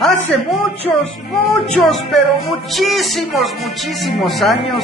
Hace muchos, muchos, pero muchísimos, muchísimos años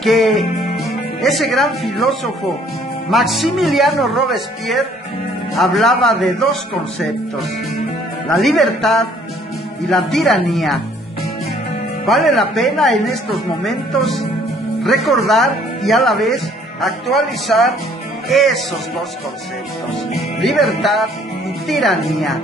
que ese gran filósofo Maximiliano Robespierre hablaba de dos conceptos, la libertad y la tiranía. Vale la pena en estos momentos recordar y a la vez actualizar esos dos conceptos, libertad y tiranía.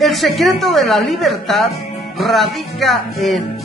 El secreto de la libertad radica en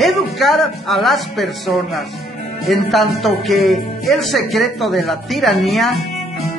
educar a las personas, en tanto que el secreto de la tiranía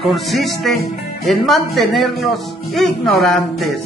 consiste en mantenerlos ignorantes.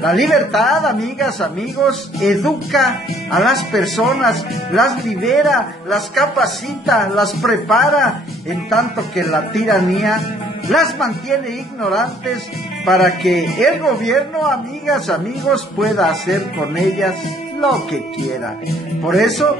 La libertad, amigas, amigos, educa a las personas, las libera, las capacita, las prepara, en tanto que la tiranía las mantiene ignorantes para que el gobierno, amigas, amigos, pueda hacer con ellas lo que quiera. Por eso,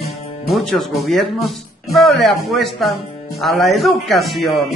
muchos gobiernos no le apuestan a la educación.